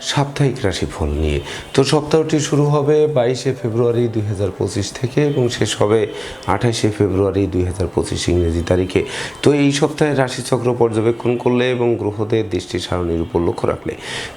সাপ্তাহিক রাশিফল নিয়ে। তো সপ্তাহটি শুরু হবে বাইশে ফেব্রুয়ারি দুই হাজার পঁচিশ থেকে এবং শেষ হবে আঠাশে ফেব্রুয়ারি দুই হাজার পঁচিশ ইংরেজি তারিখে। তো এই সপ্তাহে রাশিচক্র পর্যবেক্ষণ করলে এবং গ্রহদের দৃষ্টি সারণীর উপর লক্ষ্য রাখলে।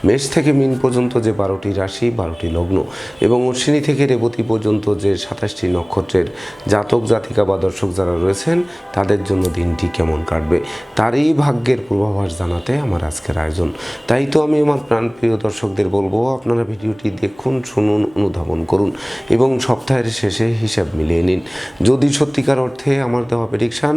মেষ থেকে মিন পর্যন্ত যে বারোটি রাশি, বারোটি লগ্ন এবং অশ্বিনী থেকে রেবতী পর্যন্ত যে সাতাশটি নক্ষত্রের জাতক, জাতিকা বা দর্শক যারা রয়েছেন, তাদের জন্য দিনটি কেমন কাটবে, তারই ভাগ্যের পূর্বাভাস জানাতে আমার আজকের আয়োজন। তাই তো আমি আমার প্রাণপ্রিয় দর্শকদের বলব, আপনারা ভিডিওটি দেখুন, শুনুন, অনুধাবন করুন এবং সপ্তাহের শেষে হিসাব মিলিয়ে নিন। যদি সত্যিকার অর্থে আমার দেওয়া প্রেডিকশান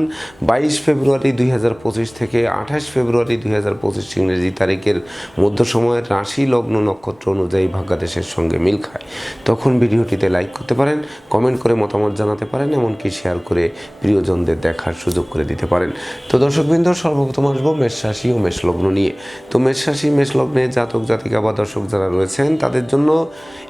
বাইশ ফেব্রুয়ারি দুই হাজার পঁচিশ থেকে আঠাশ ফেব্রুয়ারি দুই হাজার পঁচিশ ইংরেজি তারিখের মধ্য সময়ের রাশি, লগ্ন, নক্ষত্র অনুযায়ী ভাগ্যাদেশের সঙ্গে মিল খায়। তখন ভিডিওটিতে লাইক করতে পারেন কমেন্ট করে মতামত জানাতে পারেন, এমনকি শেয়ার করে প্রিয়জনদের দেখার সুযোগ করে দিতে পারেন। তো দর্শকবৃন্দ, সর্বপ্রথম আসব মেষ রাশি ও মেষ লগ্ন নিয়ে। তো মেষ রাশি মেষ লগ্নে জাতক জাতিকা দর্শক যারা রয়েছেন তাদের জন্য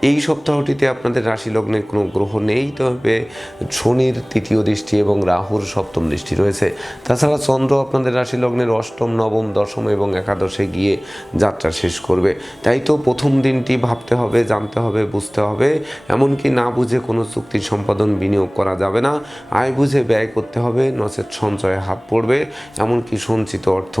এই সপ্তাহটিতে আপনাদের রাশি লগ্নে কোনো গ্রহ নেই, তবে শনির তৃতীয় দৃষ্টি এবং রাহুর সপ্তম দৃষ্টি রয়েছে। তাছাড়া চন্দ্র আপনাদের রাশি লগ্নের অষ্টম, নবম, দশম এবং একাদশে গিয়ে যাত্রা শেষ করবে। তাই তো প্রথম দিনটি ভাবতে হবে, জানতে হবে, বুঝতে হবে। এমনকি না বুঝে কোনো চুক্তি সম্পাদন বিনিয়োগ করা যাবে না। আয় বুঝে ব্যয় করতে হবে, নচেত সঞ্চয়ে হাত পড়বে, এমনকি সঞ্চিত অর্থ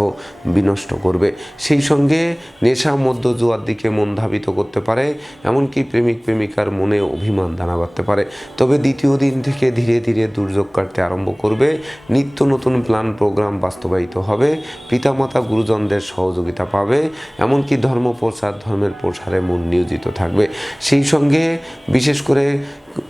বিনষ্ট করবে। সেই সঙ্গে নেশা মধ্য জুয়ার দিকে মন ধাবিত করতে পারে, এমনকি প্রেমিক প্রেমিকার মনে অভিমান দানা বাঁধতে পারে। তবে দ্বিতীয় দিন থেকে ধীরে ধীরে দুর্যোগ কাটতে আরম্ভ করবে। নিত্য নতুন প্ল্যান প্রোগ্রাম বাস্তবায়িত হবে। পিতামাতা, গুরুজনদের সহযোগিতা পাবে। এমনকি ধর্ম প্রচার ধর্মের প্রসারে মন নিয়োজিত থাকবে। সেই সঙ্গে বিশেষ করে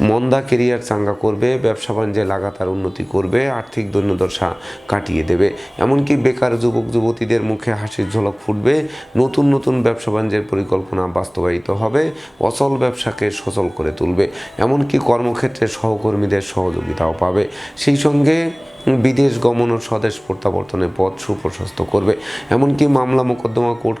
মন্দা কেরিয়ার চাঙ্গা করবে, ব্যবসা বাণিজ্যে লাগাতার উন্নতি করবে, আর্থিক দৈন্যদশা কাটিয়ে দেবে। এমনকি বেকার যুবক, যুবতীদের মুখে হাসির ঝলক ফুটবে, নতুন নতুন ব্যবসা বাণিজ্যের পরিকল্পনা বাস্তবায়িত হবে, অচল ব্যবসাকে সচল করে তুলবে। এমনকি কর্মক্ষেত্রে সহকর্মীদের সহযোগিতাও পাবে। সেই সঙ্গে বিদেশ গমন ও স্বদেশ প্রত্যাবর্তনের পথ সুপ্রশস্ত করবে। এমনকি মামলা মোকদ্দমা কোর্ট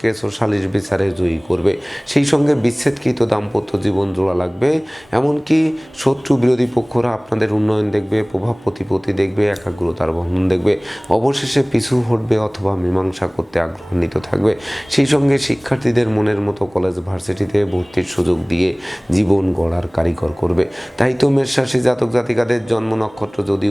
কেস ও সালিশ বিচারে জয়ী করবে। সেই সঙ্গে বিচ্ছেদকৃত দাম্পত্য জীবন জোড়া লাগবে। এমনকি শত্রু বিরোধী পক্ষরা আপনাদের উন্নয়ন দেখবে, প্রভাব প্রতিপত্তি দেখবে, একাগ্রতার বহন দেখবে। অবশেষে পিছু হটবে অথবা মীমাংসা করতে আগ্রহান্বিত থাকবে। সেই সঙ্গে শিক্ষার্থীদের মনের মতো কলেজ ভার্সিটিতে ভর্তির সুযোগ দিয়ে জীবন গড়ার কারিগর করবে। তাই তো মেষরাশি জাতক জাতিকাদের জন্ম নক্ষত্র যদি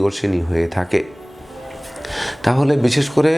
অশ্বিনী হয়ে থাকে তাহলে বিশেষ করে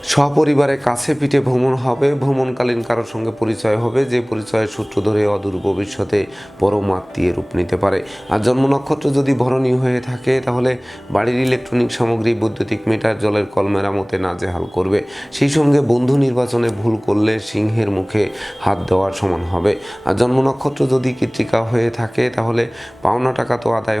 সপরিবারে কাছে পিঠে ভ্রমণ হবে। ভ্রমণকালীন কারোর সঙ্গে পরিচয় হবে। যে পরিচয়ের সূত্র ধরে অদূর ভবিষ্যতে পরম আত্মীয় রূপ নিতে পারে। আর জন্ম নক্ষত্র যদি ভরণী হয়ে থাকে, তাহলে বাড়ির ইলেকট্রনিক সামগ্রী, বৈদ্যুতিক মিটার, জলের কল মেরামতে নাজেহাল করবে। সেই সঙ্গে বন্ধু নির্বাচনে ভুল করলে সিংহের মুখে হাত দেওয়ার সমান হবে। আর জন্ম নক্ষত্র যদি কৃত্রিকা হয়ে থাকে, তাহলে পাওনা টাকা তো আদায়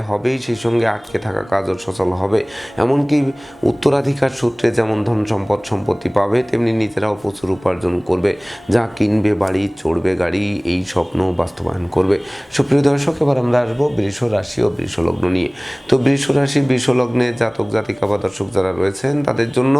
হবেই, সেই সঙ্গে আটকে থাকা কাজও সচল হবে। এমনকি উত্তরাধিকার সূত্রে যেমন ধন সম্পদ সম্পদ সম্পত্তি পাবে, তেমনি নিজেরাও প্রচুর উপার্জন করবে। যা কিনবে, বাড়ি, চড়বে, গাড়ি, এই স্বপ্ন বাস্তবায়ন করবে। সুপ্রিয় দর্শক, এবার আমরা আসব বৃষ রাশি ও বৃষ লগ্ন নিয়ে। তো বৃষ রাশি, বৃষ লগ্নে জাতক, জাতিকা বা দর্শক যারা রয়েছেন, তাদের জন্য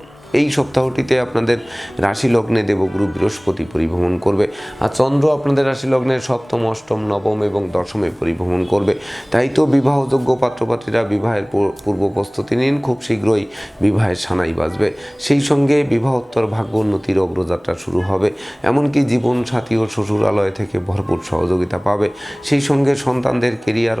এই সপ্তাহটিতে আপনাদের রাশি লগ্নে দেবগুরু বৃহস্পতি পরিভ্রমণ করবে। আর চন্দ্র আপনাদের রাশি লগ্নের সপ্তম, অষ্টম, নবম এবং দশমে পরিভ্রমণ করবে। তাই তো বিবাহযোগ্য পাত্রপাত্রীরা বিবাহের পূর- পূর্ব প্রস্তুতি নিন। খুব শীঘ্রই বিবাহের সানাই বাজবে। সেই সঙ্গে বিবাহোত্তর ভাগ্য উন্নতির অগ্রযাত্রা শুরু হবে। এমনকি জীবন সাথী ও শ্বশুরালয় থেকে ভরপুর সহযোগিতা পাবে। সেই সঙ্গে সন্তানদের কেরিয়ার,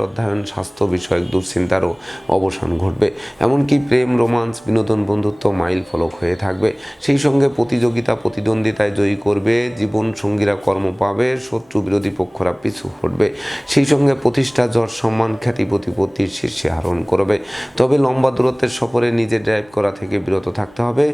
অধ্যয়ন, স্বাস্থ্য বিষয়ক দুশ্চিন্তারও অবসান ঘটবে। এমনকি প্রেম, রোমান্স, বিনোদন, বন্ধুত্ব, মাইল ফলক হয়ে থাকবে। সেই সঙ্গে প্রতিযোগিতা, প্রতিদ্বন্দ্বিতায় জয়ী করবে, জীবন সঙ্গীরা কর্ম পাবে, শত্রু বিরোধী পক্ষরা পিছু হটবে। সেই সঙ্গে প্রতিষ্ঠা যশ সম্মান, খ্যাতি, প্রতিপত্তির শীর্ষে আরোহণ করবে। তবে লম্বা দূরত্বের সফরে নিজে ড্রাইভ করা থেকে বিরত থাকতে হবে।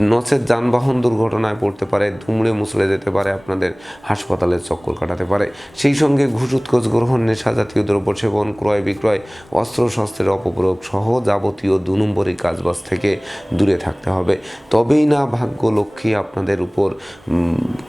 নচেত যানবাহন দুর্ঘটনায় পড়তে পারে দুমড়ে মুচড়ে যেতে পারে, আপনাদের হাসপাতালের চক্কর কাটাতে পারে। সেই সঙ্গে ঘুষ উৎকোচ গ্রহণ, নেশা জাতীয় দ্রব্য সেবন, ক্রয় বিক্রয়, অস্ত্র, শস্ত্রের অপপ্রয়োগ সহ যাবতীয় দু নম্বরী কাজবাজ থেকে দূরে থাকতে হবে। তবেই না ভাগ্য লক্ষ্মী আপনাদের উপর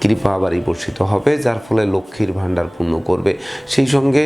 কৃপা বাড়ি বর্ষিত হবে, যার ফলে লক্ষ্মীর ভাণ্ডার পূর্ণ করবে। সেই সঙ্গে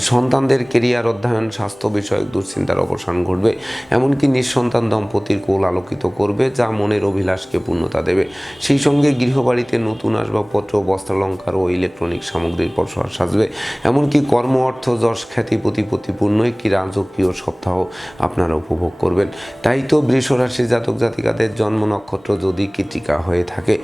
সন্তানদের কেরিয়ার অধ্যয়ন, স্বাস্থ্য বিষয়ক দুশ্চিন্তার অবসান ঘটবে, এমনকি নিঃসন্তান দম্পতির কোল আলোকিত করবে, যা মনের অভিলাষকে পূর্ণতা দেবে। সেই সঙ্গে গৃহবাড়িতে নতুন আসবাবপত্র, বস্ত্রালঙ্কার ও ইলেকট্রনিক সামগ্রীর প্রসার সাজবে। এমনকি কর্ম, অর্থ, যশ, খ্যাতি প্রতিপত্তিপূর্ণ একটি রাজকীয় সপ্তাহ আপনারা উপভোগ করবেন। তাই তো বৃষ রাশি জাতক জাতিকাদের জন্ম নক্ষত্র যদি কৃতিকা হয়ে থাকে,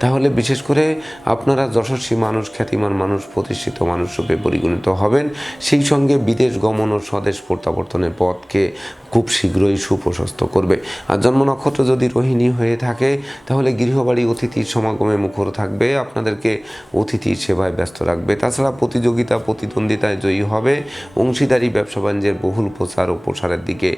তাহলে বিশেষ করে আপনারা যশস্বী মানুষ, খ্যাতিমান মানুষ, প্রতিষ্ঠিত মানুষ রূপে পরিগণিত হবেন। সেই সঙ্গে বিদেশ গমন ও স্বদেশ প্রত্যাবর্তনের পথকে খুব শীঘ্রই সুপ্রশস্ত করবে। আর জন্ম নক্ষত্র যদি রোহিণী হয়ে থাকে, তাহলে গৃহবাড়ি অতিথির সমাগমে মুখর থাকবে, আপনাদেরকে অতিথির সেবায় ব্যস্ত রাখবে। তাছাড়া প্রতিযোগিতা, প্রতিদ্বন্দ্বিতায় জয়ী হবে, অংশীদারি, ব্যবসা বাণিজ্যের বহুল প্রচার ও প্রসারের দিকে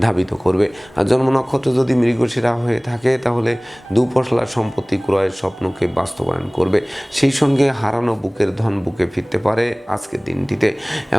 ধাবিত করবে। আর জন্ম নক্ষত্র যদি মৃগশিরা হয়ে থাকে, তাহলে দুপশলার সম্পত্তি ক্রয়ের স্বপ্নকে বাস্তবায়ন করবে। সেই সঙ্গে হারানো বুকের ধন বুকে ফিরতে পারে আজকের দিনটিতে।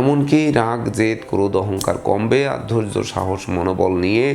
এমনকি রাগ, জেদ, ক্রোধ, অহংকার কমবে আর ধৈর্য, সাহস, মনোবল নিয়ে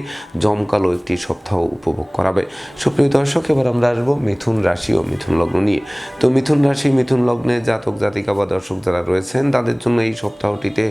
জমকালো একটি সপ্তাহ উপভোগ করাবে। সুপ্রিয় দর্শক, এবার আমরা আসব মিথুন রাশি ও মিথুন লগ্ন নিয়ে। তো মিথুন রাশি, মিথুন লগ্নে জাতক, জাতিকা বা দর্শক যারা রয়েছেন, তাদের জন্য এই সপ্তাহটিতে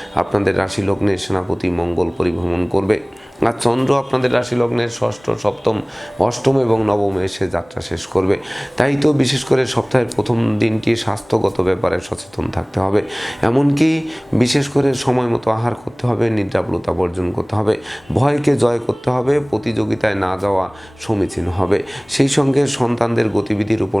আপনাদের রাশি লগ্নে সেনাপতি মঙ্গল পরিভ্রমণ করবে। আর চন্দ্র আপনাদের রাশি লগ্নের ষষ্ঠ, সপ্তম, অষ্টম এবং নবমে এসে যাত্রা শেষ করবে। তাই তো বিশেষ করে সপ্তাহের প্রথম দিনটি স্বাস্থ্যগত ব্যাপারে সচেতন থাকতে হবে। এমনকি বিশেষ করে সময় মতো আহার করতে হবে, নিদ্রাবলতা বর্জন করতে হবে, ভয়কে জয় করতে হবে, প্রতিযোগিতায় না যাওয়া সমীচীন হবে। সেই সঙ্গে সন্তানদের গতিবিধির উপর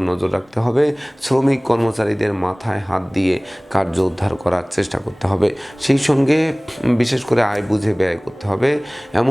নজর রাখতে হবে, শ্রমিক কর্মচারীদের মাথায় হাত দিয়ে কার্য উদ্ধার করার চেষ্টা করতে হবে। সেই সঙ্গে বিশেষ করে আয় বুঝে ব্যয় করতে হবে।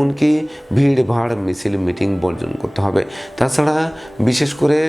এমনকি ভিড় ভাড় মিছিল মিটিং বর্জন করতে হবে। তাছাড়া বিশেষ করে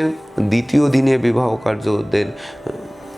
দ্বিতীয় দিনে বিবাহ কার্যদের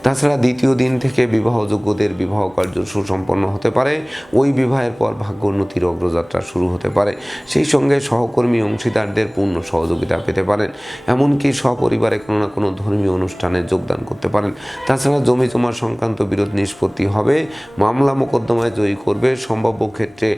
তাছাড়া দ্বিতীয় দিন থেকে বিবাহযোগ্যদের বিবাহ কার্য সুসম্পন্ন হতে পারে। ওই বিবাহের পর ভাগ্যোন্নতির অগ্রযাত্রা শুরু হতে পারে। সেই সঙ্গে সহকর্মী অংশীদারদের পূর্ণ সহযোগিতা পেতে পারেন। এমনকি সপরিবারে কোনো না কোনো ধর্মীয় অনুষ্ঠানে যোগদান করতে পারেন। তাছাড়া জমি জমা সংক্রান্ত বিরোধ নিষ্পত্তি হবে। মামলা মোকদ্দমায় জয়ী করবে। সম্ভাব্য ক্ষেত্রে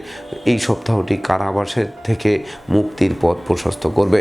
এই সপ্তাহটি কারাবাসের থেকে মুক্তির পথ প্রশস্ত করবে।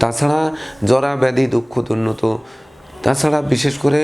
তাছাড়া জরা ব্যাধি দুঃখ, দুর্নত তাছাড়া বিশেষ করে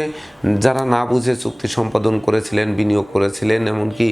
যারা না বুঝে চুক্তি সম্পাদন করেছিলেন, বিনিয়োগ করেছিলেন, এমনকি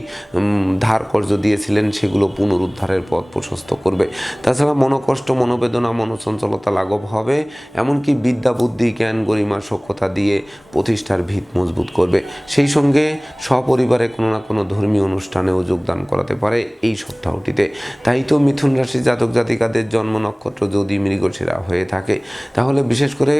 ধার কর্য দিয়েছিলেন, সেগুলো পুনরুদ্ধারের পথ প্রশস্ত করবে। তাছাড়া মনোকষ্ট, মনোবেদনা, মনোচঞ্চলতা লাঘব হবে, এমনকি বিদ্যা, বুদ্ধি, জ্ঞান, গরিমা, সক্ষতা দিয়ে প্রতিষ্ঠার ভিত মজবুত করবে। সেই সঙ্গে সপরিবারে কোনো না কোনো ধর্মীয় অনুষ্ঠানেও যোগদান করাতে পারে এই সপ্তাহটিতে। তাই তো মিথুন রাশি জাতক জাতিকাদের জন্ম নক্ষত্র যদি মৃগশিরা হয়ে থাকে, তাহলে বিশেষ করে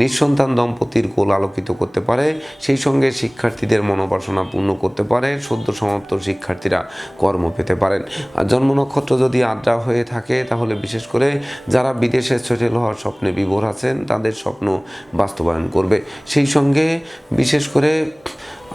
নিঃসন্তান দম্পতির গোল আলোকিত করতে পারে, সেই সঙ্গে শিক্ষার্থীদের মনোবাসনা পূর্ণ করতে পারে, সদ্য সমাপ্ত শিক্ষার্থীরা কর্ম পেতে পারেন। আর জন্ম নক্ষত্র যদি আড্ডা হয়ে থাকে, তাহলে বিশেষ করে যারা বিদেশে সেটেল হওয়ার স্বপ্নে বিভোর আছেন, তাদের স্বপ্ন বাস্তবায়ন করবে। সেই সঙ্গে বিশেষ করে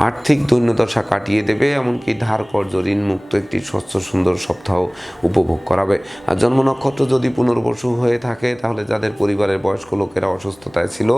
আর্থিক দৈন্যদশা কাটিয়ে দেবে, এমনকি ধার কর্য ঋণ মুক্ত একটি স্বচ্ছ সুন্দর সপ্তাহ উপভোগ করাবে। আর জন্ম নক্ষত্র যদি পুনর্বসু হয়ে থাকে, তাহলে যাদের পরিবারের বয়স্ক লোকেরা অসুস্থতায় ছিল,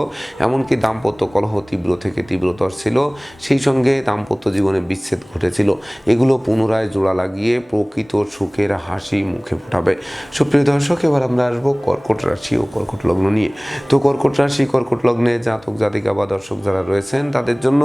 এমনকি দাম্পত্য কলহ তীব্র থেকে তীব্রতর ছিল, সেই সঙ্গে দাম্পত্য জীবনে বিচ্ছেদ ঘটেছিল। এগুলো পুনরায় জোড়া লাগিয়ে প্রকৃত সুখের হাসি মুখে ফোটাবে। সুপ্রিয় দর্শক, এবার আমরা আসব কর্কট রাশি ও কর্কট লগ্ন নিয়ে। তো কর্কট রাশি, কর্কট লগ্নে জাতক জাতিকা বা দর্শক যারা রয়েছেন, তাদের জন্য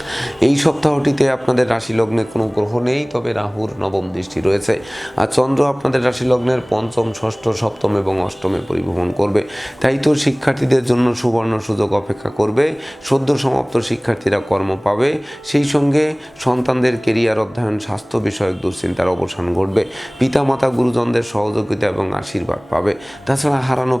এই সপ্তাহটিতে আপনাদের রাশি লগ্নে কোনো গ্রহ নেই, তবে রাহুর নবম দৃষ্টি রয়েছে। আর চন্দ্র আপনাদের রাশি লগ্নের পঞ্চম, ষষ্ঠ, সপ্তম এবং অষ্টমে পরিভ্রমণ করবে। তাই তো শিক্ষার্থীদের জন্য সুবর্ণ সুযোগ অপেক্ষা করবে। সদ্য সমাপ্ত শিক্ষার্থীরা কর্ম পাবে। সেই সঙ্গে সন্তানদের কেরিয়ার অধ্যয়ন, স্বাস্থ্য বিষয়ক দুশ্চিন্তার অবসান ঘটবে। পিতামাতা, গুরুজনদের সহযোগিতা এবং আশীর্বাদ পাবে। তাছাড়া হারানো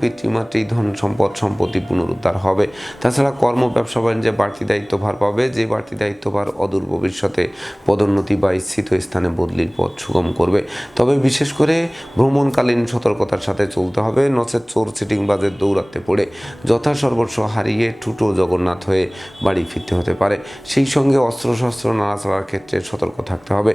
পিতৃমাতৃ, ধন সম্পদ, সম্পত্তি পুনরুদ্ধার হবে। তাছাড়া কর্ম, ব্যবসা, বাণিজ্যে বাড়তি দায়িত্বভার পাবে। যে বাড়তি দায়িত্বভার অদূর ভবিষ্যতে পদোন্নতি বা ইচ্ছিত স্থানে বদলির পথ সুগম করবে। তবে বিশেষ করে ভ্রমণকালীন সতর্কতার সাথে চলতে হবে। নচেত চোর চিটিংবাজের দৌড়াতে পড়ে যথাসর্বস্ব হারিয়ে ঠুটো জগন্নাথ হয়ে বাড়ি ফিরতে হতে পারে। সেই সঙ্গে অস্ত্রশস্ত্র নাড়াচাড়ার ক্ষেত্রে সতর্ক থাকতে হবে।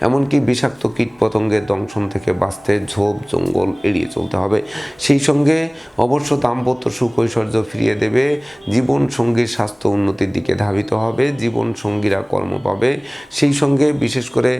এমনকি বিষাক্ত কীটপতঙ্গের দংশন থেকে বাঁচতে ঝোপ, জঙ্গল এড়িয়ে চলতে হবে। সেই সঙ্গে অবশ্য দাম্পত্য সুখ ঐশ্বর্য ফিরিয়ে দেবে। জীবন সঙ্গীর স্বাস্থ্য উন্নতির দিকে ধাবিত হবে। জীবন সঙ্গীরা কর্ম পাবে। সেই সঙ্গে বিশেষ করে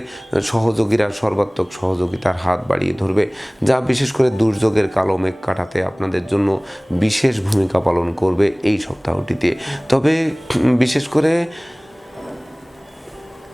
সহযোগীরা সর্বাত্মক সহযোগিতার হাত বাড়িয়ে ধরবে। যা বিশেষ করে দুর্যোগের কালো মেঘ কাটাতে আপনাদের জন্য বিশেষ ভূমিকা পালন করবে এই সপ্তাহটিতে। তবে বিশেষ করে,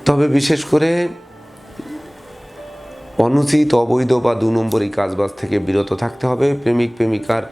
তবে বিশেষ করে অনুচিত, অবৈধ বা দু নম্বরই কাজবাজ থেকে বিরত থাকতে হবে। প্রেমিক, প্রেমিকার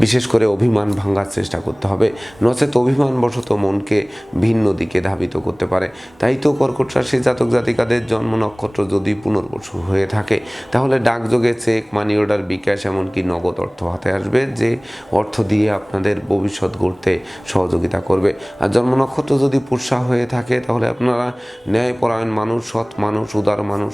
বিশেষ করে অভিমান ভাঙার চেষ্টা করতে হবে। নচেত অভিমানবশত মনকে ভিন্ন দিকে ধাবিত করতে পারে। তাই তো কর্কট রাশি জাতক জাতিকাদের জন্ম নক্ষত্র যদি পুনর্বসু হয়ে থাকে, তাহলে ডাকযোগে চেক মানি অর্ডার বিকাশ এমনকি নগদ অর্থ হাতে আসবে, যে অর্থ দিয়ে আপনাদের ভবিষ্যৎ গড়তে সহযোগিতা করবে। আর জন্ম নক্ষত্র যদি পুষা হয়ে থাকে, তাহলে আপনারা ন্যায়পরায়ণ মানুষ, সৎ মানুষ, উদার মানুষ,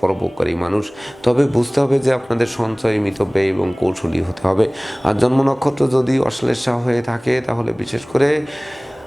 পরোপকারী মানুষ। তবে বুঝতে হবে যে আপনাদের সঞ্চয়, মিতব্যয় এবং কৌশলী হতে হবে। আর জন্ম নক্ষত্র যদি অশ্লেষা হয়ে থাকে, তাহলে বিশেষ করে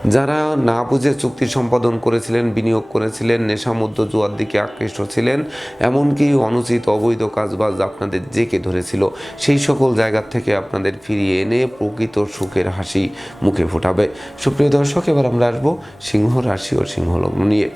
যারা না বুঝে চুক্তি সম্পাদন করেছিলেন, বিনিয়োগ করেছিলেন নেশামধ্য জুয়ার দিকে আকৃষ্ট ছিলেন, এমনকি অনুচিত অবৈধ কাজবাজ আপনাদের জেকে ধরেছিল। সেই সকল জায়গা থেকে আপনাদের ফিরিয়ে এনে প্রকৃত সুখের হাসি মুখে ফোটাবে। সুপ্রিয় দর্শক, এবার আমরা আসব সিংহ রাশি ও সিংহ লগ্ন নিয়ে।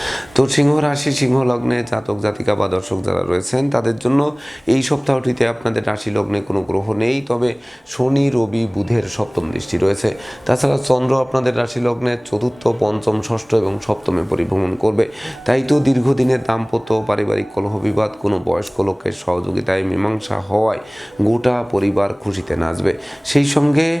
তো সিংহ রাশি, সিংহ লগ্নে জাতক, জাতিকা বা দর্শক যারা রয়েছেন, তাদের জন্য এই সপ্তাহটিতে আপনাদের রাশি লগ্নে কোনো গ্রহ নেই। তবে শনি, রবি, বুধের সপ্তম দৃষ্টি রয়েছে। তাছাড়া চন্দ্র আপনাদের রাশি লগ্নে চতুর্থ, পঞ্চম, ষষ্ঠ এবং সপ্তমে পরিভ্রমণ করবে। তাই তো দীর্ঘদিনের দাম্পত্য, পারিবারিক কলহ বিবাদ কোনো বয়স্ক লোকের সহযোগিতায় মীমাংসা হওয়ায় গোটা পরিবার খুশিতে নাচবে। সেই সঙ্গে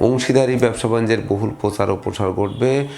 অংশীদারি, ব্যবসা বাণিজ্যের বহুল প্রচার ও প্রসার ঘটবে।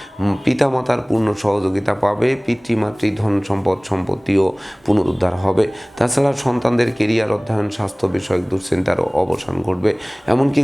পিতামাতার পূর্ণ সহযোগিতা পাবে। পিতৃমাতৃ ধন সম্পদ সম্পত্তিও পুনরুদ্ধার হবে। তাছাড়া সন্তানদের কেরিয়ার অধ্যয়ন, স্বাস্থ্য বিষয়ক দুশ্চিন্তারও অবসান ঘটবে। এমনকি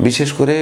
বিশেষ করে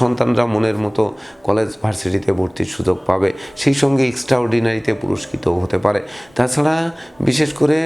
সন্তানরা মনের মতো কলেজ, ভার্সিটিতে ভর্তির সুযোগ পাবে। সেই সঙ্গে এক্সট্রাঅর্ডিনারিতে পুরস্কৃত হতে পারে। তাছাড়া বিশেষ করে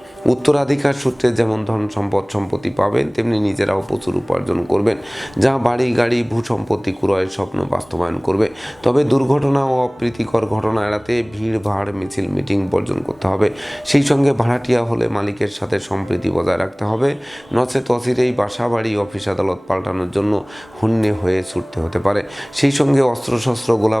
উত্তরাধিকার সূত্রে যেমন ধন সম্পদ সম্পত্তি পাবেন, তেমনি নিজেরাও প্রচুর উপার্জন করবেন, যা বাড়ি, গাড়ি, ভূ সম্পত্তি ক্রয়ের স্বপ্ন বাস্তবায়ন করবে। তবে দুর্ঘটনা ও অপ্রীতিকর ঘটনা এড়াতে ভিড়, ভাড়, মিছিল, মিটিং বর্জন করতে হবে। সেই সঙ্গে ভাড়াটিয়া হলে মালিকের সাথে সম্প্রীতি বজায় রাখতে হবে। নচেত অচিরেই বাসা, বাড়ি, অফিস আদালত পাল্টানোর জন্য হন্যে হয়ে ছুটতে হতে পারে। সেই সঙ্গে অস্ত্রশস্ত্র গোলা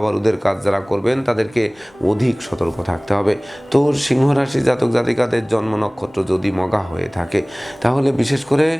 বারুদের কাজ যারা করবেন, তাদেরকে অধিক সতর্ক থাকতে হবে। তো সিংহরাশি জাতক জাতিকাদের জন্ম নক্ষত্র যদি মগা হয়ে থাকে। তাহলে বিশেষ করে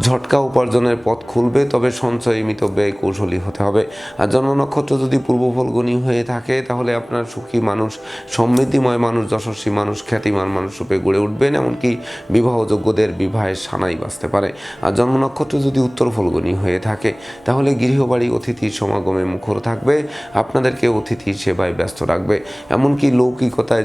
ঝটকা উপার্জনের পথ খুলবে, তবে সঞ্চয় মিত ব্যয় কৌশলী হতে হবে। আর জন্ম নক্ষত্র যদি পূর্ব ফলগুনি হয়ে থাকে, তাহলে আপনার সুখী মানুষ, সমৃদ্ধিময় মানুষ, যশস্বী মানুষ, খ্যাতিমান মানুষ রূপে গড়ে উঠবেন, এমনকি বিবাহযোগ্যদের বিবাহে সানাই বাঁচতে পারে। আর জন্ম নক্ষত্র যদি উত্তর ফলগুনি হয়ে থাকে, তাহলে গৃহবাড়ি অতিথির সমাগমে মুখর থাকবে, আপনাদেরকে অতিথির সেবায় ব্যস্ত রাখবে। এমনকি লৌকিকতায়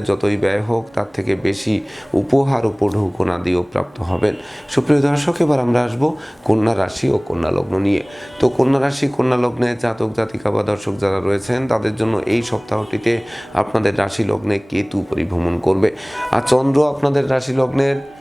যতই ব্যয় হোক, তার থেকে বেশি উপহার উপঢৌকনা দিয়েও প্রাপ্ত হবেন। সুপ্রিয় দর্শক, এবার আমরা আসব কন্যা রাশি ও কন্যা লগ্ন নিয়ে। তো কন্যা রাশি, কন্যা লগ্নে জাতক, জাতিকা বা দর্শক যারা রয়েছেন, তাদের জন্য এই সপ্তাহটিতে আপনাদের রাশি লগ্নে কেতু পরিভ্রমণ করবে। আর চন্দ্র আপনাদের রাশি লগ্নের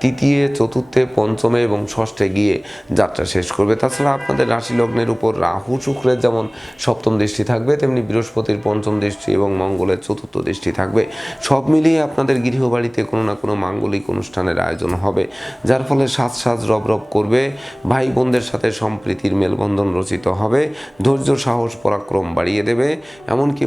তৃতীয়, চতুর্থে, পঞ্চমে এবং ষষ্ঠে গিয়ে যাত্রা শেষ করবে। তাছাড়া আপনাদের রাশি লগ্নের উপর রাহু, শুক্রের যেমন সপ্তম দৃষ্টি থাকবে, তেমনি বৃহস্পতির পঞ্চম দৃষ্টি এবং মঙ্গলের চতুর্থ দৃষ্টি থাকবে। সব মিলিয়ে আপনাদের গৃহবাড়িতে কোনো না কোনো মাঙ্গলিক অনুষ্ঠানের আয়োজন হবে, যার ফলে সাজ সাজ রব রব করবে ভাই বোনদের সাথে সম্প্রীতির মেলবন্ধন রচিত হবে, ধৈর্য, সাহস, পরাক্রম বাড়িয়ে দেবে, এমনকি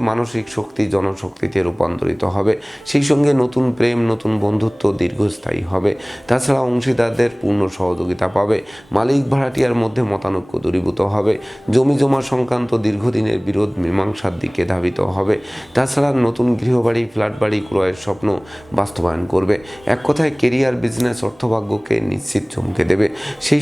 মানসিক শক্তি, জনশক্তিতে রূপান্তরিত হবে। সেই সঙ্গে নতুন প্রেম, নতুন বন্ধুত্ব দীর্ঘস্থায়ী হবে। তাছাড়া অংশীদারদের পূর্ণ সহযোগিতা পাবে। মালিক ভাড়াটিয়ার মধ্যে মতানৈক্য দূরীভূত হবে। জমি জমা সংক্রান্ত দীর্ঘদিনের বিরোধ মীমাংসার দিকে ধাবিত হবে। তাছাড়া নতুন গৃহবাড়ি ফ্ল্যাট বাড়ি ক্রয়ের স্বপ্ন বাস্তবায়ন করবে। এক কথায় কেরিয়ার, বিজনেস, অর্থভাগ্যকে নিশ্চিত চমকে দেবে। সেই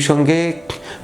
সঙ্গে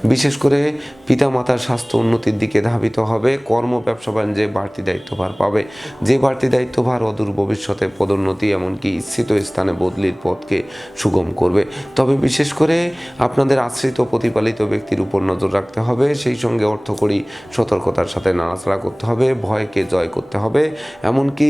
বিশেষ করে পিতামাতার স্বাস্থ্য উন্নতির দিকে ধাবিত হবে। কর্ম, ব্যবসা বাণিজ্যে বাড়তি দায়িত্বভার পাবে। যে বাড়তি দায়িত্বভার অদূর ভবিষ্যতে পদোন্নতি, এমনকি ইচ্ছিত স্থানে বদলির পথকে সুগম করবে। তবে বিশেষ করে আপনাদের আশ্রিত প্রতিপালিত ব্যক্তির উপর নজর রাখতে হবে। সেই সঙ্গে অর্থকরী সতর্কতার সাথে নাড়াচাড়া করতে হবে, ভয়কে জয় করতে হবে। এমনকি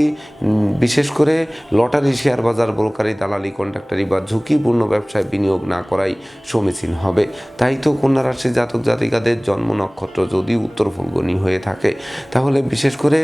বিশেষ করে লটারি, শেয়ার বাজার, ব্রোকারি, দালালি কন্ট্রাক্টারি বা ঝুঁকিপূর্ণ ব্যবসায় বিনিয়োগ না করাই সমীচীন হবে। তাই তো কন্যা রাশির জাতক জাতিকাদের জন্ম নক্ষত্র যদি উত্তর ফলগনি হয়ে থাকে, তাহলে বিশেষ করে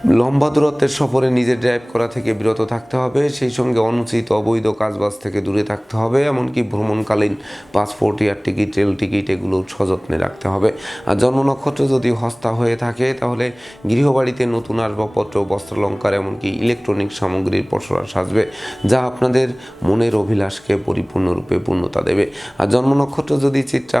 লম্বা দূরত্বের সফরে নিজে ড্রাইভ করা থেকে বিরত থাকতে হবে, সেই সঙ্গে অনুচিত অবৈধ কাজবাজ থেকে দূরে থাকতে হবে, এমনকি ভ্রমণকালীন passport air ticket rail ticket এগুলো সযত্নে রাখতে হবে। আর জন্ম নক্ষত্র যদি হস্তা হয়ে থাকে, তাহলে গৃহবাড়িতে নতুন আসবাবপত্র, বস্ত্রালঙ্কার, এমনকি ইলেকট্রনিক সামগ্রীর পসরা সাজবে, যা আপনাদের মনের অভিলাষকে পরিপূর্ণরূপে পূর্ণতা দেবে। আর জন্ম নক্ষত্র যদি চিত্রা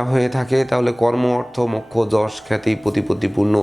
হয়ে থাকে, তাহলে কর্ম, অর্থ, মোক্ষ, যশ, খ্যাতি, প্রতিপত্তিপূর্ণ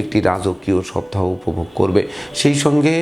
একটি রাজকীয় সপ্তাহ উপভোগ করবে। সেই সঙ্গে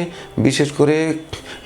বিশেষ করে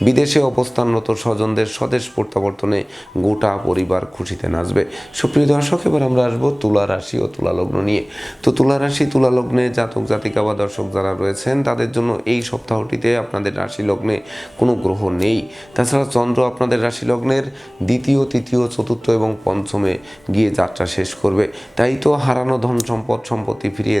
বিদেশে অবস্থানরত স্বজনদের স্বদেশ প্রত্যাবর্তনে গোটা পরিবার খুশিতে নাচবে। সুপ্রিয় দর্শক, এবার আমরা আসব তুলা রাশি ও তুলা লগ্ন নিয়ে। তো তুলা রাশি, তুলা লগ্নে জাতক, জাতিকা বা দর্শক যারা রয়েছেন, তাদের জন্য এই সপ্তাহটিতে আপনাদের রাশি লগ্নে কোনো গ্রহ নেই। তাছাড়া চন্দ্র আপনাদের রাশি লগ্নের দ্বিতীয়, তৃতীয়, চতুর্থ এবং পঞ্চমে গিয়ে যাত্রা শেষ করবে। তাই তো হারানো ধন সম্পদ, সম্পত্তি ফিরিয়ে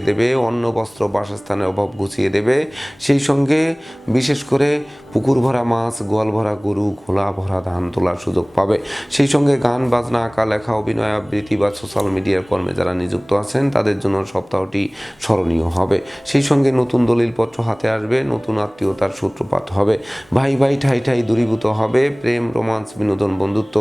দেবে, অন্ন, বস্ত্র বাসস্থানের অভাব ঘুচিয়ে দেবে। সেই সঙ্গে বিশেষ করে পুকুর ভরা মাছ, গোয়াল ভরা গরু, ঘোলা ভরা ধান তোলার সুযোগ পাবে। সেই সঙ্গে গান, বাজনা, আঁকা, লেখা, অভিনয়, আবৃত্তি বা সোশ্যাল মিডিয়ার কর্মে যারা নিযুক্ত আছেন, তাদের জন্য সপ্তাহটি স্মরণীয় হবে। সেই সঙ্গে নতুন দলিলপত্র হাতে আসবে, নতুন আত্মীয়তার সূত্রপাত হবে। ভাই ভাই ঠাই ঠাই দূরীভূত হবে, প্রেম, রোমান্স, বিনোদন, বন্ধুত্ব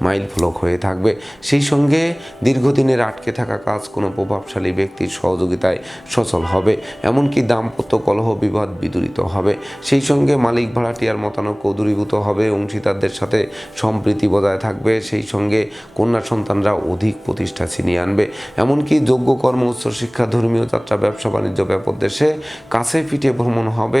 মাইল ফলক হয়ে থাকবে। সেই সঙ্গে দীর্ঘদিনের আটকে থাকা কাজ কোনো প্রভাবশালী ব্যক্তির সহযোগিতায় সচল হবে, এমনকি দাম্পত্য কলহ বিবাদ বিদূরিত হবে। সেই সঙ্গে মালিক ভাড়াটিয়ার মতানৈক্য দূরীভূত হবে, অংশীদারদের সাথে সম্প্রীতি বজায় থাকবে, সেই সঙ্গে কন্যা সন্তানরা অধিক প্রতিষ্ঠা ছিনিয়ে আনবে। এমনকি যোগ্য কর্ম, উচ্চ শিক্ষা, ধর্মীয় যাত্রা, ব্যবসা, বাণিজ্য ব্যাপক দেশে কাছে পিঠে ভ্রমণ হবে,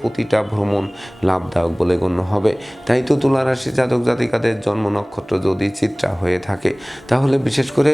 প্রতিটা ভ্রমণ লাভদায়ক বলে গণ্য হবে। তাই তো তুলা রাশি জাতক জাতিকাদের জন্ম নক্ষত্র যদি চিত্রা হয়ে থাকে, তাহলে বিশেষ করে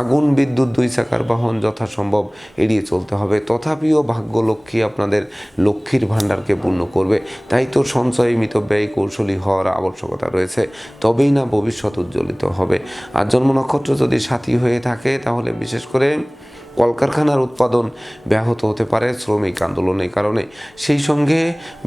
আগুন, বিদ্যুৎ, দুই চাকার বাহন যথাসম্ভব এড়িয়ে চলতে হবে। তথাপিও ভাগ্য লক্ষ্মী আপনাদের লক্ষ্মীর ভাণ্ডারকে পূর্ণ করবে। তাই তো সঞ্চয় মিত ব্যয় কৌশলী হওয়ার আবশ্যকতা রয়েছে, তবেই না ভবিষ্যৎ উজ্জ্বলিত হবে। আর জন্ম নক্ষত্র যদি সাথী হয়ে থাকে, তাহলে বিশেষ করে কলকারখানার উৎপাদন ব্যাহত হতে পারে শ্রমিক আন্দোলনের কারণে। সেই সঙ্গে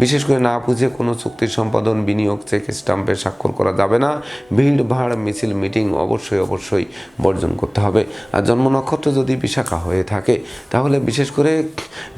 বিশেষ করে না বুঝে কোনো চুক্তি সম্পাদন, বিনিয়োগ চেক স্টাম্পে স্বাক্ষর করা যাবে না। ভিড় ভাড়, মিছিল, মিটিং অবশ্যই অবশ্যই বর্জন করতে হবে। আর জন্ম নক্ষত্র যদি বিশাখা হয়ে থাকে, তাহলে বিশেষ করে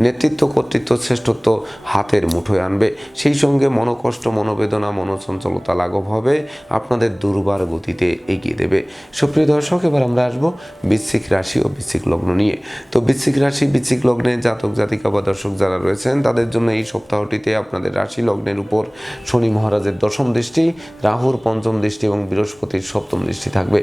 নেতৃত্ব, কর্তৃত্ব, শ্রেষ্ঠত্ব হাতের মুঠোয় আনবে। সেই সঙ্গে মনোকষ্ট, মনোবেদনা, মনোচঞ্চলতা লাঘব হবে, আপনাদের দুর্বার গতিতে এগিয়ে দেবে। সুপ্রিয় দর্শক, এবার আমরা আসব বৃশ্চিক রাশি ও বৃশ্চিক লগ্ন নিয়ে। তো বৃশ্চিক রাশি, বৃশ্চিক লগ্নে জাতক, জাতিকা বা দর্শক যারা রয়েছেন, তাদের জন্য এই সপ্তাহটিতে আপনাদের রাশি লগ্নের উপর শনি মহারাজের দশম দৃষ্টি, রাহুর পঞ্চম দৃষ্টি এবং বৃহস্পতির সপ্তম দৃষ্টি থাকবে।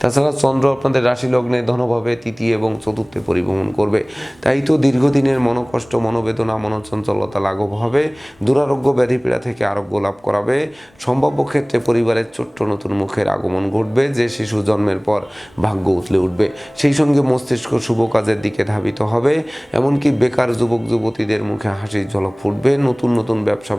তাছাড়া চন্দ্র আপনাদের রাশি লগ্নে ধনভাবে তৃতীয় এবং চতুর্থে পরিভ্রমণ করবে। তাই তো দীর্ঘদিনের মনোকষ্ট, মনোবেদনা, মনোচঞ্চলতা লাঘব হবে, দুরারোগ্য ব্যাধিপীড়া থেকে আরোগ্য লাভ করাবে। সম্ভাব্য ক্ষেত্রে পরিবারের ছোট্ট নতুন মুখের আগমন ঘটবে, যে শিশু জন্মের পর ভাগ্য উতলে উঠবে। সেই সঙ্গে মস্তিষ্ক শুভ কাজের দিকে ধাবিত হবে। এমনকি বেকার যুবক, যুবতীদের মুখে হাসির ঝলক ফুটবে। নতুন নতুন ব্যবসা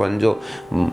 বাণিজ্য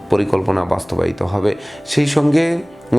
পরিকল্পনা বাস্তবায়িত হবে। সেই সঙ্গে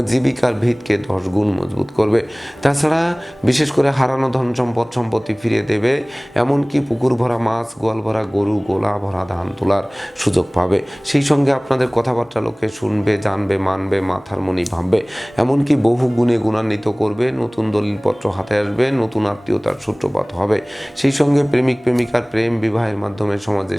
জীবিকার ভিতকে দশ গুণ মজবুত করবে। তাছাড়া বিশেষ করে হারানো ধন সম্পদ সম্পত্তি ফিরিয়ে দেবে, এমনকি পুকুর ভরা মাছ, গোয়াল ভরা গরু, গোলা ভরা ধান তোলার সুযোগ পাবে। সেই সঙ্গে আপনাদের কথাবার্তা লোকে শুনবে, জানবে, মানবে, মাথার মনি ভাববে। এমনকি বহু গুণে গুণান্বিত করবে, নতুন দলিলপত্র হাতে আসবে, নতুন আত্মীয়তার সূত্রপাত হবে। সেই সঙ্গে প্রেমিক প্রেমিকার প্রেম বিবাহের মাধ্যমে সমাজে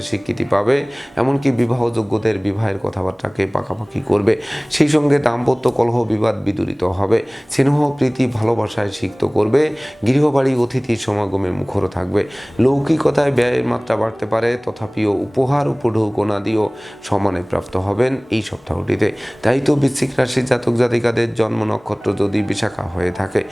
স্বীকৃতি পাবে, এমনকি বিবাহযোগ্যদের বিবাহের কথাবার্তাকে পাকাপাকি করবে। সেই সঙ্গে দাম্পত্য কলহ বিবাদ বিদূরিত হবে। স্নেহ, প্রীতি, ভালোবাসায় সিক্ত করবে। গৃহবাড়ি অতিথির সমাগমে মুখর থাকবে। লৌকিকতায় ব্যয়ের মাত্রা বাড়তে পারে। তথাপিও উপহার, উপঢৌকনা দিয়েও সমানে প্রাপ্ত হবেন এই সপ্তাহটিতে। তাই তো বৃশ্চিক রাশির জাতক জাতিকাদের জন্ম নক্ষত্র যদি বিশাখা হয়ে থাকে,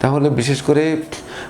তাহলে বিশেষ করে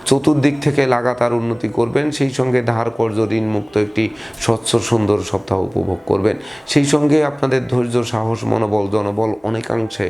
চতুর্দিক থেকে লাগাতার উন্নতি করবেন। সেই সঙ্গে ধার কর্য ঋণ মুক্ত একটি স্বচ্ছ, সুন্দর সপ্তাহ উপভোগ করবেন। সেই সঙ্গে আপনাদের ধৈর্য, সাহস, মনোবল, জনবল অনেকাংশে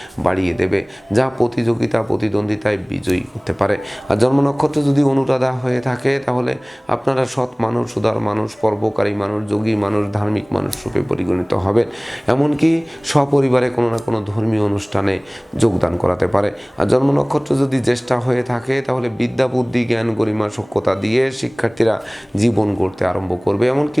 বাড়িয়ে দেবে, যা প্রতিযোগিতা, প্রতিদ্বন্দ্বিতায় বিজয়ী করতে পারে। আর জন্ম নক্ষত্র যদি অনুরাধা হয়ে থাকে, তাহলে আপনারা সৎ মানুষ, উদার মানুষ, পর্বকারী মানুষ, যোগী মানুষ, ধার্মিক মানুষ রূপে পরিগণিত হবেন। এমনকি সপরিবারে কোনো না কোনো ধর্মীয় অনুষ্ঠানে যোগদান করাতে পারে। আর জন্ম নক্ষত্র যদি জ্যেষ্ঠা হয়ে থাকে, তাহলে বিদ্যা, বুদ্ধি, জ্ঞান, গরিমা সক্ষতা দিয়ে শিক্ষার্থীরা জীবন গড়তে আরম্ভ করবে। এমনকি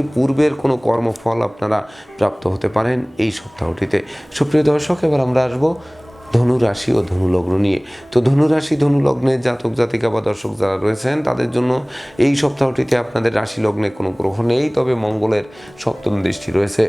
পূর্বের কোনো কর্মফল আপনারা প্রাপ্ত হতে পারেন এই সপ্তাহটিতে। সুপ্রিয় দর্শক, এবার আমরা আসব ধনু রাশি ও ধনুলগ্ন নিয়ে। তো ধনু রাশি ধনু লগ্নে জাতক, জাতিকা বা দর্শক যারা রয়েছেন, তাদের জন্য এই সপ্তাহটিতে আপনাদের রাশি লগ্নে কোনো গ্রহ নেই, তবে মঙ্গলের সপ্তম দৃষ্টি রয়েছে।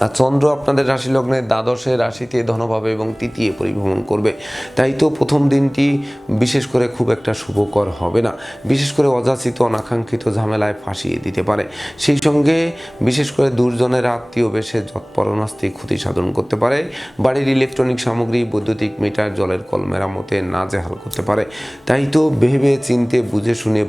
আর চন্দ্র আপনাদের রাশি লগ্নের দ্বাদশে রাশিতে ধনভাবে এবং তৃতীয় পরিভ্রমণ করবে। তাই তো প্রথম দিনটি বিশেষ করে খুব একটা শুভকর হবে না। বিশেষ করে অযাচিত, অনাকাঙ্ক্ষিত ঝামেলায় ফাঁসিয়ে দিতে পারে। সেই সঙ্গে বিশেষ করে দুর্জনের আত্মীয় বেশে যৎপরণাস্তি ক্ষতি সাধন করতে পারে। বাড়ির ইলেকট্রনিক সামগ্রী, বৈদ্যুতিক মিটার জলের কল মেরামতে না জেহাল করতে পারে। তাই তো ভেবে চিনতে, বুঝে শুনে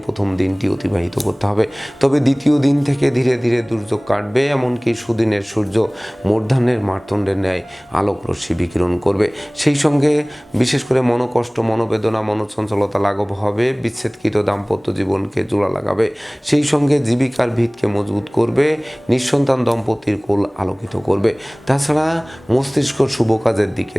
প্রথম দিনটি অতিবাহিত করতে হবে। তবে দ্বিতীয় দিন থেকে ধীরে ধীরে দুর্যোগ কাটবে, এমনকি সুদিনের সূর্য মূর্ধান্যের মার্তণ্ডের ন্যায় আলোক রশ্মি বিকিরণ করবে। সেই সঙ্গে বিশেষ করে মনোকষ্ট, মনোবেদনা, মনোচঞ্চলতা লাঘব হবে, বিচ্ছেদকৃত দাম্পত্য জীবনকে জোড়া লাগাবে। সেই সঙ্গে জীবিকার ভিতকে মজবুত করবে, নিঃসন্তান দম্পতির কোল আলোকিত করবে। তাছাড়া মস্তিষ্ক শুভ কাজের দিকে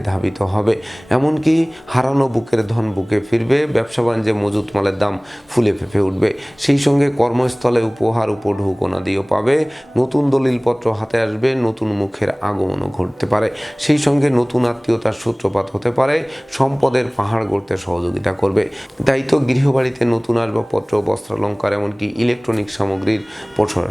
ধাবিত হবে। এমনকি হারানো বুকের ধন বুকে ফিরবে, ব্যবসা বাণিজ্যে মজুত মালের দাম ফুলে ফেঁপে উঠবে। সেই সঙ্গে কর্মস্থলে উপহার উপঢৌকনা দিয়েও পাবে। নতুন দলিলপত্র হাতে আসবে, নতুন মুখের আগমনও ঘটতে পারে। সেই সঙ্গে নতুন আত্মীয়তার সূত্রপাত হতে পারে। সম্পদের পাহাড় গড়তে সহযোগিতা করবে। তাই তো গৃহবাড়িতে নতুন আসবাবপত্র, বস্ত্রালঙ্কার, এমনকি ইলেকট্রনিক সামগ্রীর পসরা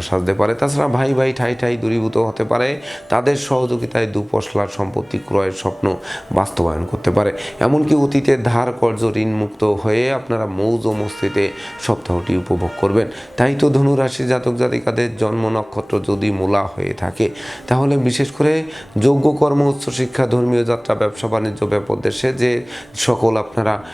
সাজতে পারে। তাছাড়া ভাই ভাই, ঠাই ঠাই দূরীভূত হতে পারে। তাদের সহযোগিতায় দুপশলার সম্পত্তি ক্রয়ের স্বপ্ন বাস্তবায়ন করতে পারে। এমনকি অতীতে ধার কর্য ঋণ মুক্ত হয়ে আপনারা মৌজ ও মস্তিতে সপ্তাহটি উপভোগ করবেন। তাই তো ধনুরাশি জাতক জাতিকাদের জন্ম নক্ষত্র যদি মূলা হয়ে থাকে, তাহলে বিশেষ করে যোগ্য কর্ম উচ্চশিক্ষা ধর্মীয় যাত্রা, ব্যবসা বাণিজ্য, ব্যাপক দেশে যে সকল আপনারা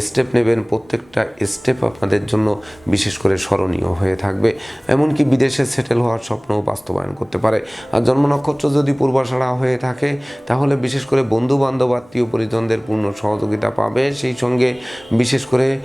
স্টেপ নেবেন, প্রত্যেকটা স্টেপ আপনাদের জন্য বিশেষ করে স্মরণীয় হয়ে থাকবে। এমনকি বিদেশে সেটেল হওয়ার স্বপ্নও বাস্তবায়ন করতে পারে। আর জন্ম নক্ষত্র যদি পূর্বাশাড়া হয়ে থাকে, তাহলে বিশেষ করে বন্ধু বান্ধব আত্মীয় পরিজনদের পূর্ণ সহযোগিতা পাবে। সেই সঙ্গে বিশেষ করে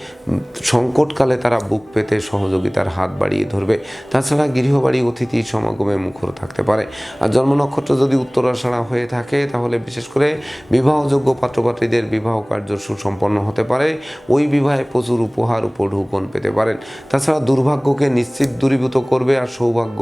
সংকটকালে তারা বুক পেতে সহযোগিতার হাত বাড়িয়ে ধরবে। তাছাড়া গৃহবাড়ি, অতিথি, সমাগমে মুখর থাকতে পারে। আর জন্ম নক্ষত্র যদি উত্তরাষাড়া হয়ে থাকে, তাহলে বিশেষ করে বিবাহযোগ্য পাত্রপাত্রীদের বিবাহ কার্য সুসম্পন্ন হতে পারে। ওই বিবাহে প্রচুর উপহার উপঢৌকন পেতে পারেন। তাছাড়া দুর্ভাগ্যকে নিশ্চিত দূরীভূত করবে আর সৌভাগ্য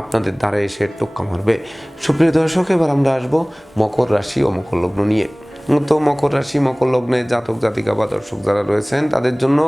আপনাদের দ্বারা এসে টোক্কা মারবে। সুপ্রিয় দর্শক, এবার আমরা আসব মকর রাশি ও মকর লগ্ন নিয়ে। তো মকর রাশি, মকর লগ্নে জাতক, জাতিকা বা দর্শক যারা রয়েছেন, তাদের জন্য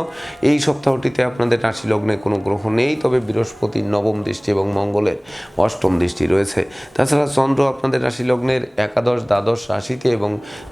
এই সপ্তাহটিতে আপনাদের রাশি লগ্নে কোনো গ্রহ নেই, তবে বৃহস্পতির নবম দৃষ্টি এবং মঙ্গলের অষ্টম দৃষ্টি রয়েছে। তাছাড়া চন্দ্র আপনাদের রাশি লগ্নের একাদশ, দ্বাদশ রাশিতে এবং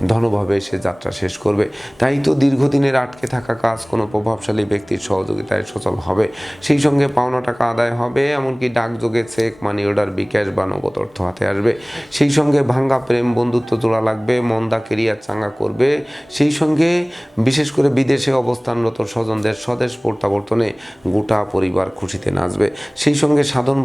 ধনভাবে এসে যাত্রা শেষ করবে। তাই তো দীর্ঘদিনের আটকে থাকা কাজ কোনো প্রভাবশালী ব্যক্তির সহযোগিতায় সচল হবে। সেই সঙ্গে পাওনা টাকা আদায় হবে, এমনকি ডাকযোগে চেক, মানি অর্ডার, বিকাশ বা নগদ অর্থ হাতে আসবে। সেই সঙ্গে ভাঙ্গা প্রেম, বন্ধুত্ব জোড়া লাগবে, মন্দা কেরিয়ার চাঙ্গা করবে। সেই সঙ্গে বিশেষ করে বিদেশে অবস্থানরত স্বজনদের স্বদেশ প্রত্যাবর্তনে গোটা পরিবার খুশিতে নাচবে। সেই সঙ্গে সাধন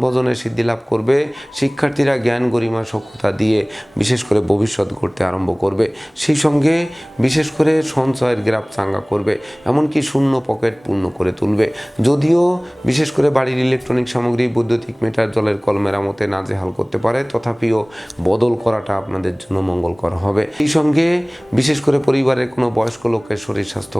ভজনে সিদ্ধি লাভ করবে। শিক্ষার্থীরা জ্ঞান গরিমা সক্ষতা দিয়ে বিশেষ করে ভবিষ্যৎ গড়তে আরম্ভ করবে। সেই সঙ্গে বিশেষ করে সঞ্চয়ের গ্রাফ চাঙ্গা করবে, এমনকি শূন্য পকেট পূর্ণ করে তুলবে। যদিও বিশেষ করে বাড়ির ইলেকট্রনিক সামগ্রী, বৈদ্যুতিক মিটার, জলের কল মেরামতে নাজেহাল করতে পারে, তথাপিও বদল করাটা আপনাদের জন্য মঙ্গলকর হবে। এই সঙ্গে বিশেষ করে পরিবারের কোনো বয়স্ক লোকের শরীর স্বাস্থ্য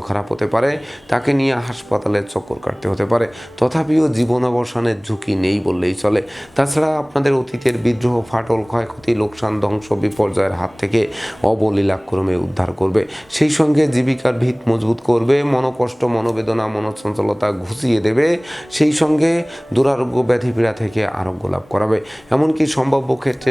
খারাপ হতে পারে, তাকে নিয়ে হাসপাতালে চক্কর কাটতে হতে পারে। তথাপিও জীবন অবসানের ঝুঁকি নেই বললেই চলে। তাছাড়া আপনাদের অতীতের বিদ্রোহ, ফাটল, ক্ষয়ক্ষতি, লোকসান, ধ্বংস, বিপর্যয়ের হাত থেকে অবলীলাক্রমে উদ্ধার করবে। সেই সঙ্গে জীবিকার ভিত মজবুত করবে, মনোকষ্ট, মনোবেদনা, মনোচঞ্চলতা ঘুষিয়ে দেবে, সেই সঙ্গে দুরারোগ্য ব্যাধি পীড়া থেকে আরোগ্য লাভ করাবে। এমনকি সম্ভাব্য ক্ষেত্রে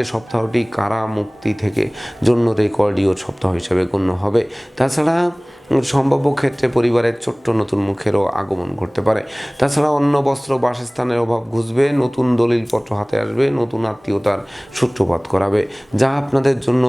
সপ্তাহটি কারা মুক্তি থেকে জন্য রেকর্ডীয় সপ্তাহ হিসেবে গণ্য হবে। তাছাড়া সম্ভাব্য ক্ষেত্রে পরিবারের ছোট্ট নতুন মুখেরও আগমন ঘটতে পারে। তাছাড়া অন্য বস্ত্র বাসস্থানের অভাব ঘুষবে, নতুন দলিলপত্র হাতে আসবে, নতুন আত্মীয়তার সূত্রপাত করাবে, যা আপনাদের জন্য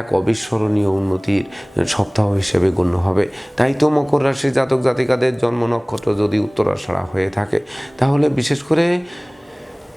এক অবিস্মরণীয় উন্নতির সপ্তাহ হিসেবে গণ্য হবে। তাই তো মকর রাশির জাতক জাতিকাদের জন্ম নক্ষত্র যদি উত্তরাষাড়া হয়ে থাকে, তাহলে বিশেষ করে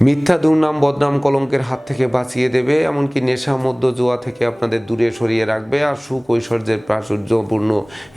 মিথ্যা দুর্নাম, বদনাম কলঙ্কের হাত থেকে বাঁচিয়ে দেবে, এমনকি নেশা মধ্য জোয়া থেকে আপনাদের দূরে সরিয়ে রাখবে আর সুখ ঐশ্বর্যের প্রাচুর্যপূর্ণ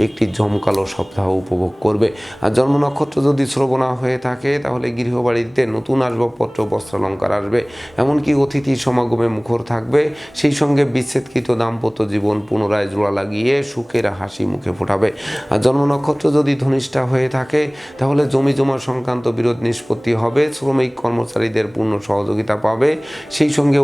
একটি জমকালো সপ্তাহ উপভোগ করবে। আর জন্ম নক্ষত্র যদি শ্রবণা হয়ে থাকে, তাহলে গৃহবাড়িতে নতুন আসবাবপত্র বস্ত্রালঙ্কার আসবে, এমনকি অতিথি সমাগমে মুখর থাকবে। সেই সঙ্গে বিচ্ছেদকৃত দাম্পত্য জীবন পুনরায় জোড়া লাগিয়ে সুখের হাসি মুখে ফোটাবে। আর জন্ম নক্ষত্র যদি ধনিষ্ঠা হয়ে থাকে, তাহলে জমি জমা সংক্রান্ত বিরোধ নিষ্পত্তি হবে। শ্রমিক কর্মচারীদের পূর্ণ সহযোগিতা পাবে। সেই সঙ্গে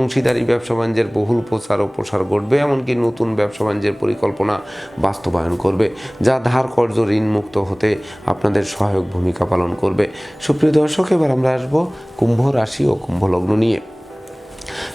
অংশীদারি ব্যবসা বাণিজ্যের বহুল প্রচার ও প্রসার ঘটবে, এমনকি নতুন ব্যবসা বাণিজ্যের পরিকল্পনা বাস্তবায়ন করবে, যা ধার কর্য ঋণ মুক্ত হতে আপনাদের সহায়ক ভূমিকা পালন করবে। সুপ্রিয় দর্শক, এবার আমরা আসব কুম্ভ রাশি ও কুম্ভ লগ্ন নিয়ে।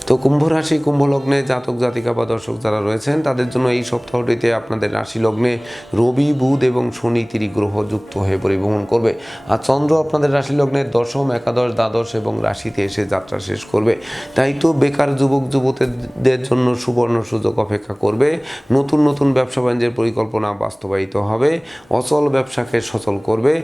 তো কুম্ভ রাশি, কুম্ভ লগ্নে জাতক, জাতিকা বা দর্শক যারা রয়েছেন, তাদের জন্য এই সপ্তাহটিতে আপনাদের রাশি লগ্নে রবি, বুধ এবং শনি তিরি গ্রহ যুক্ত হয়ে পরিভ্রমণ করবে। আর চন্দ্র আপনাদের রাশি লগ্নে দশম, একাদশ, দ্বাদশ এবং রাশিতে এসে যাত্রা শেষ করবে। তাই তো বেকার যুবক, যুবতীদের জন্য সুবর্ণ সুযোগ অপেক্ষা করবে। নতুন নতুন ব্যবসা বাণিজ্যের পরিকল্পনা বাস্তবায়িত হবে। অচল ব্যবসাকে সচল করবে।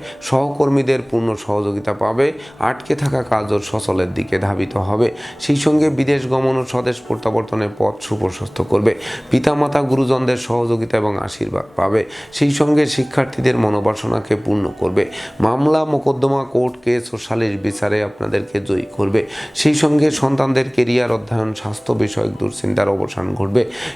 সহকর্মীদের পূর্ণ সহযোগিতা পাবে। আটকে থাকা কাজও সচলের দিকে ধাবিত হবে। সেই সঙ্গে বিদেশ গমন ও স্বদেশ প্রত্যাবর্তনের পথ সুপ্রশস্ত করবে। পিতামাতা, গুরুজনদের সহযোগিতা এবং আশীর্বাদ পাবে। সেই সঙ্গে শিক্ষার্থীদের মনোবাসনাকে পূর্ণ করবে। মামলা, মোকদ্দমা, কোর্ট কেস ও সালিশ বিচারে আপনাদেরকে জয়ী করবে। সেই সঙ্গে সন্তানদের কেরিয়ার অধ্যয়ন, স্বাস্থ্য বিষয়ক দুশ্চিন্তার অবসান ঘটবে।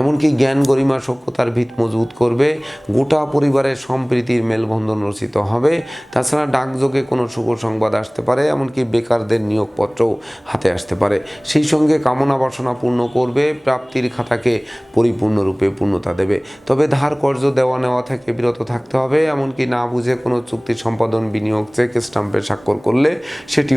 এমনকি জ্ঞান গরিমা সভ্যতার ভিত মজবুত করবে। গোটা পরিবারের সম্প্রীতির মেলবন্ধন রচিত হবে। তাছাড়া ডাকযোগে কোনো শুভ সংবাদ আসতে পারে, এমনকি বেকারদের নিয়োগপত্রও হাতে আসতে পারে। সেই সঙ্গে কামনা বাসনা পূর্ণ করবে, প্রাপ্তির খাতাকে পরিপূর্ণরূপে পূর্ণতা দেবে। তবে ধার কর্য দেওয়া নেওয়া থেকে বিরত থাকতে হবে, এমনকি না বুঝে কোনো চুক্তি সম্পাদন, বিনিয়োগ চেক স্টাম্পে স্বাক্ষর করলে সেটি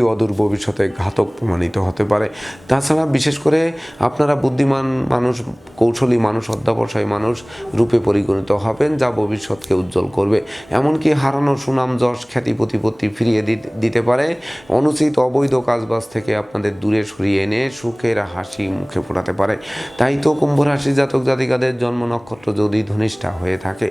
অদূর ভবিষ্যতে ঘাতক প্রমাণিত হতে পারে। তাছাড়া বিশেষ করে আপনারা বুদ্ধিমান মানুষ, কৌশলী মানুষ, অধ্যাবসায়ী মানুষ রূপে পরিগণিত হবেন, যা ভবিষ্যৎকে উজ্জ্বল করবে। এমনকি হারানো সুনাম, যশ, খ্যাতি, প্রতিপত্তি ফিরিয়ে দিতে- পারে। অনুচিত, অবৈধ কাজবাজ থেকে আপনাদের দূরে সরিয়ে এনে সুখের হাসি মুখে ফোটাতে পারে। তাই তো কুম্ভ রাশি জাতক জাতিকাদের জন্ম নক্ষত্র যদি ধনিষ্ঠা হয়ে থাকে,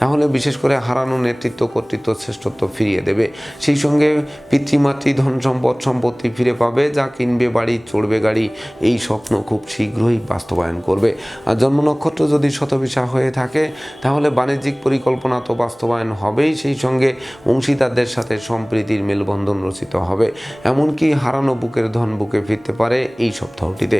তাহলে বিশেষ করে হারানো নেতৃত্ব, কর্তৃত্ব, শ্রেষ্ঠত্ব ফিরিয়ে দেবে। সেই সঙ্গে পিতৃমাতৃ ধন সম্পদ, সম্পত্তি ফিরে পাবে, যা কিনবে বাড়ি, চড়বে গাড়ি, এই স্বপ্ন খুব শীঘ্রই বাস্তবায়ন করবে। আর জন্ম নক্ষত্র যদি শতবিশা হয়ে থাকে, তাহলে বাণিজ্যিক পরিকল্পনা তো বাস্তবায়ন হবেই, সেই সঙ্গে অংশীদারদের সাথে সম্প্রীতির মেলবন্ধন রচিত হবে। এমনকি হারানো বুকের ধন বুকে ফিরতে পারে, এই সপ্তাহটিতে।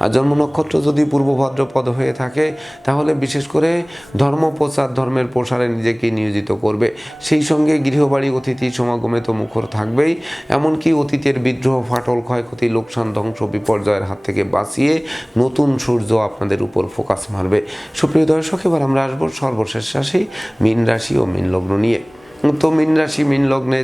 আর জন্ম নক্ষত্র যদি পূর্ব ভাদ্রপদ হয়ে থাকে, তাহলে বিশেষ করে ধর্ম প্রচার ধর্মের প্রসারে নিজেকে নিয়োজিত করবে। সেই সঙ্গে গৃহবাড়ি, অতিথি সমাগমে তো মুখর থাকবেই। এমনকি অতীতের বিদ্রোহ, ফাটল, ক্ষয়ক্ষতি, লোকসান, ধ্বংস, বিপর্যয়ের হাত থেকে বাঁচিয়ে নতুন সূর্য আপনাদের উপর ফোকাস মারবে। সুপ্রিয় দর্শক, এবার আমরা আসব সর্বশেষ রাশি, মীন রাশি ও মীন লগ্ন নিয়ে। তো মিন রাশি, মীন লগ্নে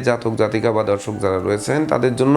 জাতক, জাতিকা বা দর্শক যারা রয়েছেন, তাদের জন্য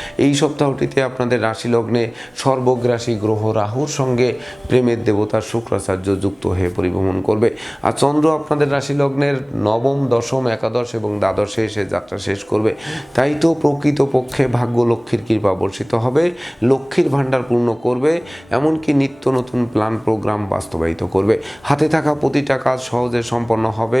এই সপ্তাহটিতে আপনাদের রাশি লগ্নে সর্বগ্রাসী গ্রহ রাহুর সঙ্গে প্রেমের দেবতা শুক্রাচার্য যুক্ত হয়ে পরিভ্রমণ করবে। আর চন্দ্র আপনাদের রাশি লগ্নের নবম, দশম, একাদশ এবং দ্বাদশে এসে যাত্রা শেষ করবে। তাই তো প্রকৃত পক্ষে ভাগ্য লক্ষ্মীর কৃপা বর্ষিত হবে, লক্ষ্মীর ভাণ্ডার পূর্ণ করবে, এমনকি নিত্য নতুন প্ল্যান, প্রোগ্রাম বাস্তবায়িত করবে। হাতে থাকা প্রতিটা কাজ সহজে সম্পন্ন হবে,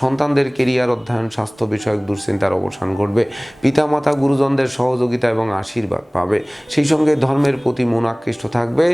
সন্তানদের কেরিয়ার অধ্যয়ন স্বাস্থ্য বিষয়ক দুশ্চিন্তার অবসান ঘটবে। পিতামাতা, গুরুজনদের সহযোগিতা এবং আশীর্বাদ পাবে। সেই সঙ্গে ধর্মের প্রতি মন আকৃষ্ট থাকবে।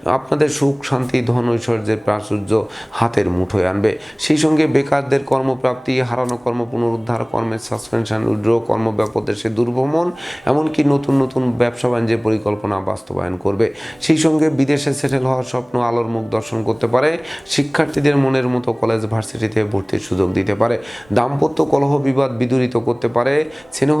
আপনাদের সুখ, শান্তি, ধন ঐশ্বর্যের প্রাচুর্য হাতের মুঠোয় আনবে। সেই সঙ্গে বেকারদের কর্মপ্রাপ্তি, হারানো কর্ম, পুনরুদ্ধার কর্মের সাসপেনশন উইড্র কর্মব্যাপদের সে দুর্ভ্রমণ, এমনকি নতুন নতুন ব্যবসা বাণিজ্যের পরিকল্পনা বাস্তবায়ন করবে। সেই সঙ্গে বিদেশে সেটেল হওয়ার স্বপ্ন আলোর মুখ দর্শন করতে পারে। শিক্ষার্থীদের মনের মতো কলেজ ভার্সিটিতে ভর্তির সুযোগ দিতে পারে। দাম্পত্য কলহ বিবাদ বিদূরিত করতে পারে, স্নেহ,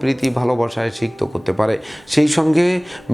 প্রীতি, ভালোবাসায় সিক্ত করতে পারে। সেই সঙ্গে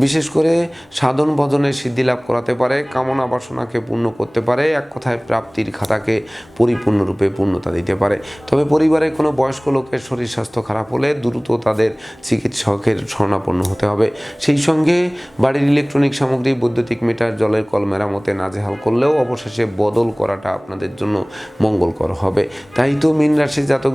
বিশেষ করে সাধন ভজনের সিদ্ধি লাভ করাতে পারে, কামনা বাসনাকে পূর্ণ করতে পারে, এক কথায় প্রাপ্তির খাতাকে পরিপূর্ণরূপে পূর্ণতা দিতে পারে। তবে পরিবারে কোনো বয়স্ক লোকের শরীর স্বাস্থ্য খারাপ হলে দ্রুত তাদের চিকিৎসকের শরণাপন্ন হতে হবে। সেই সঙ্গে বাড়ির ইলেকট্রনিক সামগ্রী, বৈদ্যুতিক মিটার, জলের কল মেরামতে নাজেহাল করলেও অবশেষে বদল করাটা আপনাদের জন্য মঙ্গলকর হবে। তাই তো মীন রাশি জাতক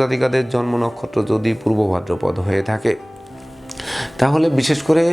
জাতিকাদের জন্ম নক্ষত্র যদি পূর্ব ভাদ্রপদ হয়ে থাকে। তাহলে বিশেষ করে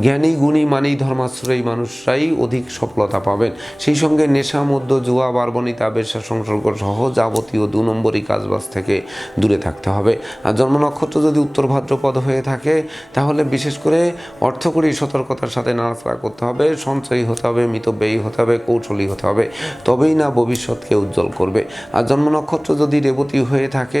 জ্ঞানী, গুণী, মানি, ধর্মাশ্রয়ী মানুষরাই অধিক সফলতা পাবেন। সেই সঙ্গে নেশা মধ্য জুয়া বারবনিতা বেশা সংসর্গ সহ যাবতীয় দু নম্বরই কাজবাজ থেকে দূরে থাকতে হবে। আর জন্ম নক্ষত্র যদি উত্তর ভাদ্রপদ হয়ে থাকে, তাহলে বিশেষ করে অর্থকরী সতর্কতার সাথে নাড়াচাড়া করতে হবে, সঞ্চয়ী হতে হবে, মিতব্যয়ী হতে হবে, কৌশলী হতে হবে, তবেই না ভবিষ্যৎকে উজ্জ্বল করবে। আর জন্ম নক্ষত্র যদি রেবতী হয়ে থাকে,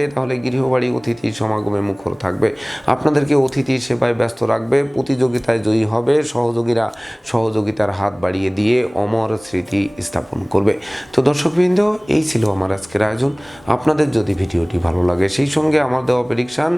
তাহলে গৃহবাড়ি, অতিথি, সমাগমে মুখর থাকবে। আপনাদেরকে অতিথি সেবায় ব্যস্ত রাখবে, প্রতিযোগিতায় জয়ী হবে, সহযোগীরা সহযোগিতার হাত বাড়িয়ে দিয়ে অমর স্মৃতি স্থাপন করবে। তো দর্শকবৃন্দ, এই ছিল আমার আজকের আয়োজন। আপনাদের যদি ভিডিওটি ভালো লাগে, সেই সঙ্গে আমার দেওয়া প্রেডিকশান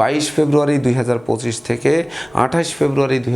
বাইশ ফেব্রুয়ারি দুই হাজার পঁচিশ থেকে আঠাশ ফেব্রুয়ারি দুই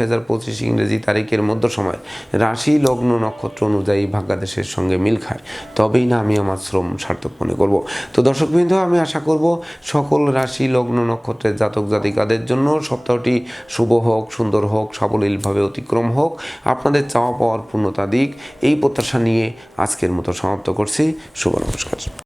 ইংরেজি তারিখের মধ্য সময়, রাশি লগ্ন নক্ষত্র অনুযায়ী ভাগ্যাদেশের সঙ্গে মিল খায়। তবেই না আমি আমার শ্রম সার্থক মনে করব। তো দর্শকবৃন্দ, আমি আশা করব সকল রাশি লগ্ন নক্ষত্রের জাতক জাতিকাদের জন্য সপ্তাহটি শুভ হোক, সুন্দর হোক, সাবলীলভাবে অতিক্রম হোক, আপনাদের চাওয়া পাওয়ার পূর্ণতা দিক, এই প্রত্যাশা নিয়ে আজকের মতো সমাপ্ত করছি। শুভ নমস্কার।